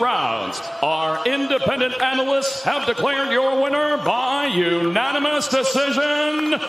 rounds. Our independent analysts have declared your winner by unanimous decision.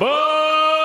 Rightfully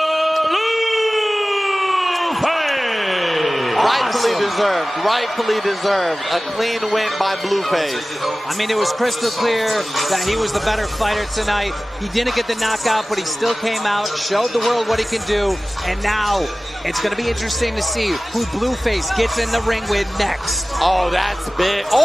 deserved. Rightfully deserved. A clean win by Blueface. I mean, it was crystal clear that he was the better fighter tonight. He didn't get the knockout, but he still came out, showed the world what he can do, and now it's going to be interesting to see who Blueface gets in the ring with next. Oh, that's big. Oh,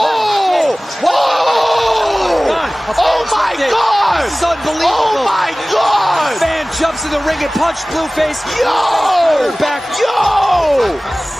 oh! Whoa! Oh my God! This is unbelievable. Oh my God! Fan jumps in the ring and punch Blueface. Yo! Back. Yo!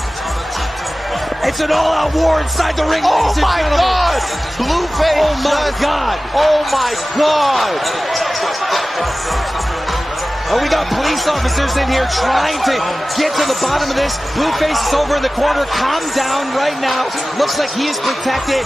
It's an all-out war inside the ring, Oh ladies and my gentlemen. God! Blueface Oh my just- God! Oh my God! Oh, we got police officers in here trying to get to the bottom of this. Blueface is over in the corner. Calm down right now. Looks like he is protected,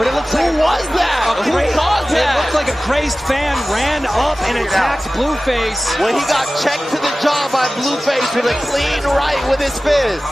but it looks like Who was that? a Who cra- caused It that? looks like a crazed fan ran up and attacked Blueface. When he got checked to the jaw by Blueface with a clean right with his fist.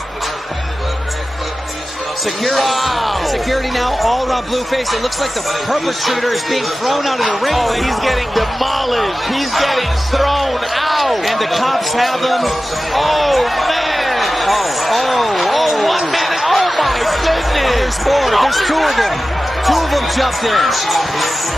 Security, Wow. security now all around Blueface. It looks like the perpetrator is being thrown out of the ring. Oh, he's getting demolished. He's getting thrown out. and the cops have him. oh man. Oh, oh, Oh, one minute. Oh my goodness. There's four. There's two of them. Them jumped in.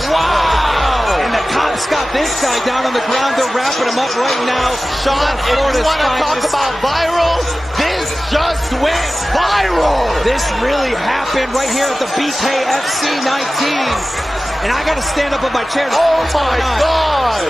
Wow. And the cops got this guy down on the ground. They're wrapping him up right now. Sean, if you want to talk about viral, this just went viral. This really happened right here at the BKFC 19. And I got to stand up on my chair. Oh my. God.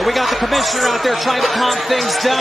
And we got the commissioner out there trying to calm things down.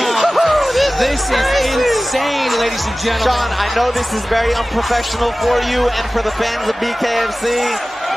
this, This is insane, ladies and gentlemen. Sean, I know this is very unprofessional for you and for the fans of BKFC,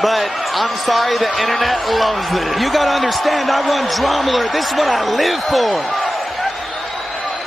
but I'm sorry the internet loves it. You got to understand, I run Drama This is what I live for.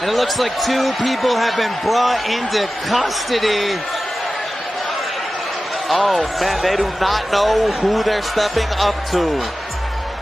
And it looks like two people have been brought into custody. Oh man, they do not know who they're stepping up to.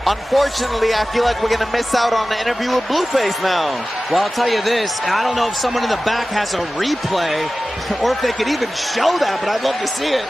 Unfortunately, I feel like we're gonna miss out on the interview with Blueface now. Well, I'll tell you this. I don't know if someone in the back has a replay or if they could even show that, but I'd love to see it.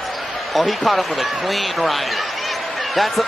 Oh, he caught him with a clean right. That's a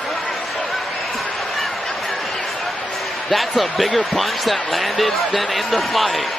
That's a bigger punch that landed than in the fight.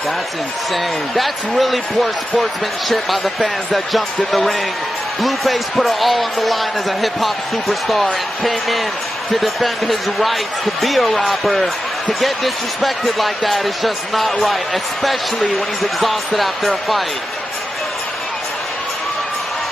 That's insane. That's really poor sportsmanship by the fans that jumped in the ring. Blueface put it all on the line as a hip hop superstar and came in to defend his rights to be a rapper. To get disrespected like that is just not right, especially when he's exhausted after a fight.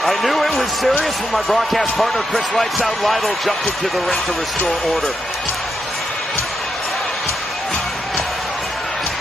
I knew it was serious when my broadcast partner Chris Lights Out Lytle jumped into the ring to restore order.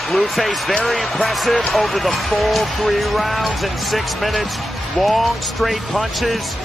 Blueface very impressive over the full three rounds in six minutes. Long straight punches.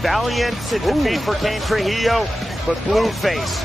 Valiant defeat for Kane Trujillo, but Blueface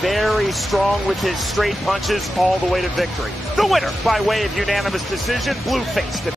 very strong with his straight punches all the way to victory. The winner by way of unanimous decision, Blueface.